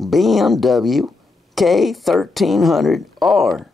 BMW K1300R.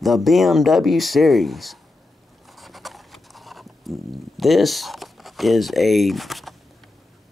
The BMW series. This is a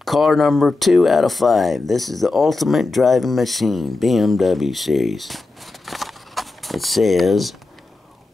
car number two out of five. This is the ultimate driving machine, BMW series. It says,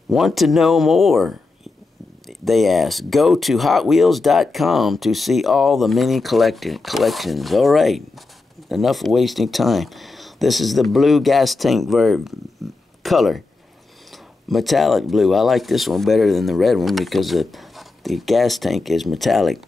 Want to know more? They ask. Go to HotWheels.com to see all the mini collector collections. All right, enough wasting time. This is the blue gas tank ver- color, metallic blue. I like this one better than the red one because the the gas tank is metallic,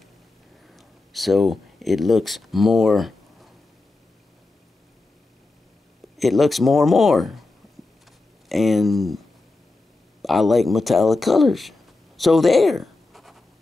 so it looks more. It looks more and more, and I like metallic colors. So there.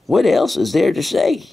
What else is there to say?